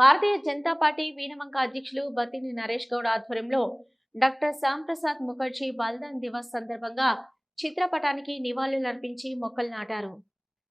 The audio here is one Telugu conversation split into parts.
భారతీయ జనతా పార్టీ వీనవంక అధ్యక్షులు బతిని నరేష్ గౌడ్ ఆధ్వర్యంలో డాక్టర్ శ్యామ్ ప్రసాద్ ముఖర్జీ బలిదాన్ దివస్ సందర్భంగా చిత్రపటానికి నివాళులర్పించి మొక్కలు నాటారు.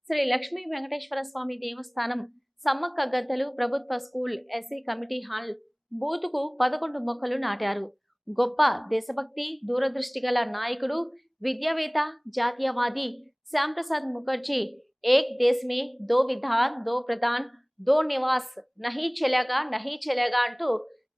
శ్రీ లక్ష్మీ వెంకటేశ్వర స్వామి దేవస్థానం సమ్మక్క గద్దలు ప్రభుత్వ స్కూల్ ఎస్సీ కమిటీ హాల్ బూతుకు పదకొండు మొక్కలు నాటారు. గొప్ప దేశభక్తి దూరదృష్టి గల నాయకుడు విద్యావేత్త జాతీయవాది శ్యాంప్రసాద్ ముఖర్జీ ఏక్ దేశ్ మే దో విధాన్ దో ప్రధాన్ దో నివాస్ నహీ చెలగా నహీ చెలగా అంటూ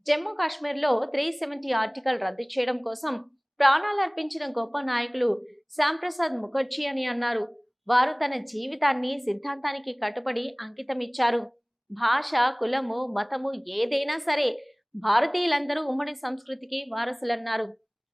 జమ్మూ కాశ్మీర్లో త్రీ సెవెంటీ ఆర్టికల్ రద్దు చేయడం కోసం ప్రాణాలు అర్పించిన గొప్ప నాయకులు శ్యామ్ ప్రసాద్ ముఖర్జీ అని అన్నారు. వారు తన జీవితాన్ని సిద్ధాంతానికి కట్టుబడి అంకితమిచ్చారు భాష కులము మతము ఏదైనా సరే భారతీయులందరూ ఉమ్మడి సంస్కృతికి వారసులన్నారు.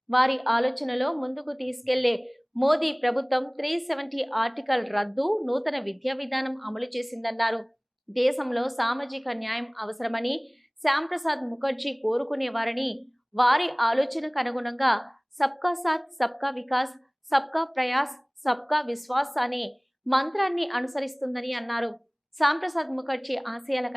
వారి ఆలోచనలో ముందుకు తీసుకెళ్ళే మోదీ ప్రభుత్వం త్రీ సెవెంటీ ఆర్టికల్ రద్దు నూతన విద్యా విధానం అమలు చేసిందన్నారు. దేశంలో సామాజిక న్యాయం అవసరమని శ్యాంప్రసాద్ ముఖర్జీ కోరుకునేవారని వారి ఆలోచనకు అనుగుణంగా సబ్కా సాత్ సబ్కా వికాస్ సబ్కా ప్రయాస్ సబ్కా విశ్వాస్ అనే మంత్రాన్ని అనుసరిస్తుందని అన్నారు. శ్యాంప్రసాద్ ముఖర్జీ ఆశయాలకు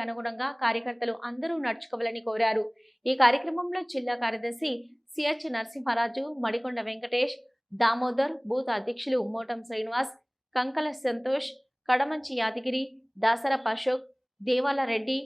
అనుగుణంగా కార్యకర్తలు అందరూ నడుచుకోవాలని కోరారు. ఈ కార్యక్రమంలో జిల్లా కార్యదర్శి సిహెచ్ నరసింహరాజు మడికొండ వెంకటేష్ దామోదర్ బూత్ అధ్యక్షులు మోటం శ్రీనివాస్ కంకల సంతోష్ కడమంచి యాదగిరి దాసరప్ అశోక్ దేవాల రెడ్డి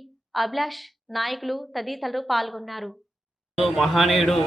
అభిలాష్ నాయకులు తదితరులు పాల్గొన్నారు. మహానీయుడు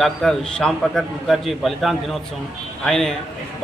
డాక్టర్ శ్యామ్ ప్రసాద్ ముఖర్జీ బలిదాన్ దినోత్సవం. ఆయన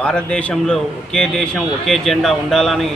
భారతదేశంలో ఒకే దేశం ఒకే జెండా ఉండాలని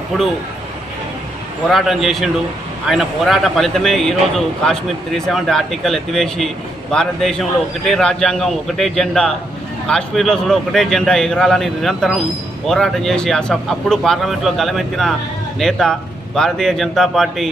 అప్పుడు పోరాటం చేసిండు. ఆయన పోరాట ఫలితమే ఈరోజు కాశ్మీర్ త్రీ సెవెంటీ ఆర్టికల్ ఎత్తివేసి భారతదేశంలో ఒకటే రాజ్యాంగం ఒకటే జెండా కాశ్మీర్లో కూడా ఒకటే జెండా ఎగరాలని నిరంతరం పోరాటం చేసి అస అప్పుడు పార్లమెంట్లో గలమెత్తిన నేత భారతీయ జనతా పార్టీ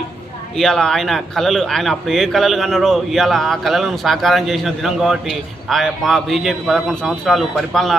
ఇవాళ ఆయన కళలు ఆయన అప్పుడు ఏ కళలు కన్నారో ఇవాళ ఆ కళలను సాకారం చేసిన దినం కాబట్టి ఆ మా బీజేపీ పదకొండు సంవత్సరాలు పరిపాలన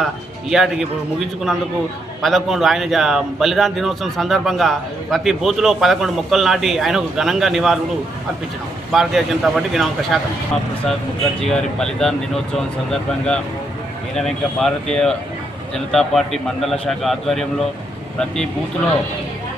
ఇయాటికి ఇప్పుడు ముగించుకున్నందుకు పదకొండు ఆయన బలిదాన దినోత్సవం సందర్భంగా ప్రతి బూత్లో పదకొండు మొక్కలు నాటి ఆయనకు ఘనంగా నివాళులు అర్పించినాం. భారతీయ జనతా పార్టీ వినామక శాఖ ప్రసాద్ ముఖర్జీ గారి బలిదాన్ దినోత్సవం సందర్భంగా ఈయన వెంక భారతీయ జనతా పార్టీ మండల శాఖ ఆధ్వర్యంలో ప్రతి బూత్లో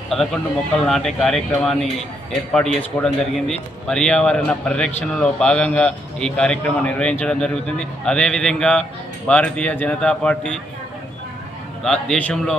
పదకొండు మొక్కలు నాటే కార్యక్రమాన్ని ఏర్పాటు చేసుకోవడం జరిగింది. పర్యావరణ పరిరక్షణలో భాగంగా ఈ కార్యక్రమం నిర్వహించడం జరుగుతుంది. అదేవిధంగా భారతీయ జనతా పార్టీ దేశంలో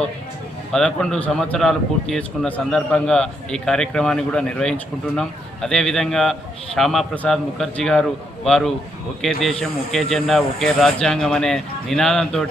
పదకొండు సంవత్సరాలు పూర్తి చేసుకున్న సందర్భంగా ఈ కార్యక్రమాన్ని కూడా నిర్వహించుకుంటున్నాం. అదేవిధంగా శ్యామాప్రసాద్ ముఖర్జీ గారు వారు ఒకే దేశం ఒకే జెండా ఒకే రాజ్యాంగం అనే నినాదంతో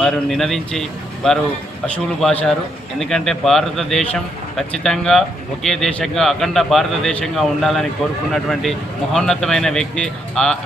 వారు నినదించి వారు పశువులు బాశారు ఎందుకంటే భారతదేశం ఖచ్చితంగా ఒకే దేశంగా అఖండ భారతదేశంగా ఉండాలని కోరుకున్నటువంటి మహోన్నతమైన వ్యక్తి.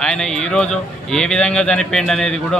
ఆయన ఈరోజు ఏ విధంగా చనిపోయింది అనేది కూడా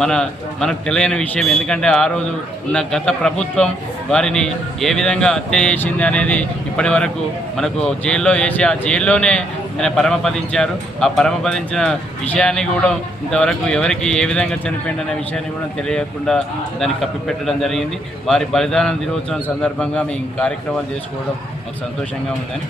మన మనకు తెలియని విషయం ఎందుకంటే ఆ రోజు ఉన్న గత ప్రభుత్వం వారిని ఏ విధంగా హత్య చేసింది అనేది ఇప్పటి వరకు మనకు జైల్లో వేసి ఆ జైల్లోనే ఆయన పరమపదించారు. ఆ పరమపదించిన విషయాన్ని కూడా ఇంతవరకు ఎవరికి ఏ విధంగా చనిపోయింది అనే విషయాన్ని కూడా తెలియకుండా దాన్ని కప్పిపెట్టడం జరిగింది. వారి బలిదాన దినోత్సవం సందర్భంగా మేము కార్యక్రమాలు చేసుకోవడం మాకు సంతోషంగా ఉందని